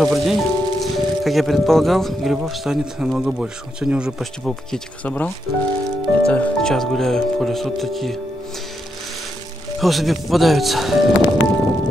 Добрый день. Как я предполагал, грибов станет намного больше. Сегодня уже почти пол пакетика собрал. Где-то час гуляю по лесу. Вот такие особи попадаются.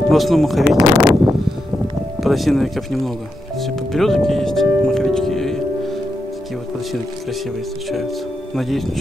В основном маховики. Подосиновиков немного. Все подберезки есть, маховички и такие вот подосиновики красивые встречаются. Надеюсь, на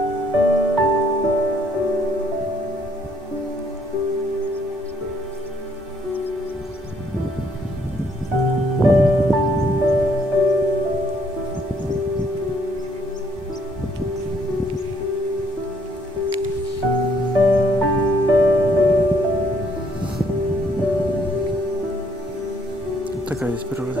Такая здесь природа.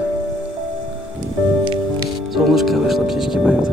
Солнышко вышло, птички поют.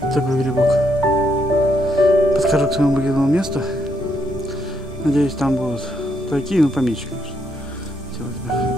Вот такой грибок. Подхожу к своему любимому месту. Надеюсь, там будут такие, ну поменьше, конечно. Бы.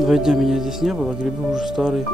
Два дня меня здесь не было, грибы уже старые,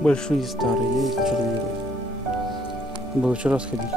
большие старые, есть червивые. Было вчера сходить.